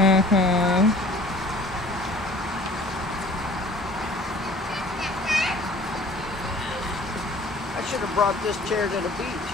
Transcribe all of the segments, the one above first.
Mm-hmm. I should have brought this chair to the beach.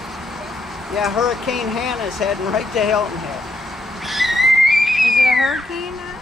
Yeah, Hurricane Hanna's heading right to Hilton Head. Is it a hurricane now?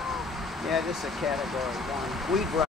Yeah, this is a category one. Weed